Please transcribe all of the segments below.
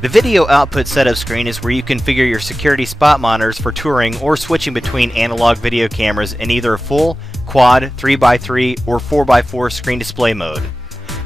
The video output setup screen is where you configure your security spot monitors for touring or switching between analog video cameras in either a full, quad, 3x3, or 4x4 screen display mode.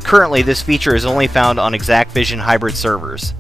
Currently, this feature is only found on exacqVision hybrid servers.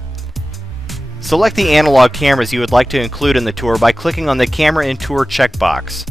Select the analog cameras you would like to include in the tour by clicking on the Camera in Tour checkbox.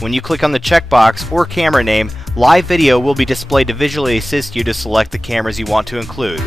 When you click on the checkbox or camera name, live video will be displayed to visually assist you to select the cameras you want to include.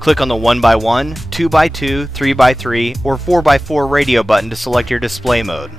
Click on the 1x1, 2x2, 3x3, or 4x4 radio button to select your display mode.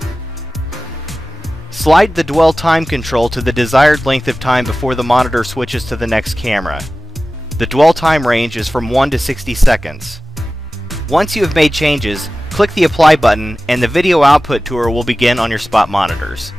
Slide the dwell time control to the desired length of time before the monitor switches to the next camera. The dwell time range is from 1 to 60 seconds. Once you have made changes, click the apply button and the video output tour will begin on your spot monitors.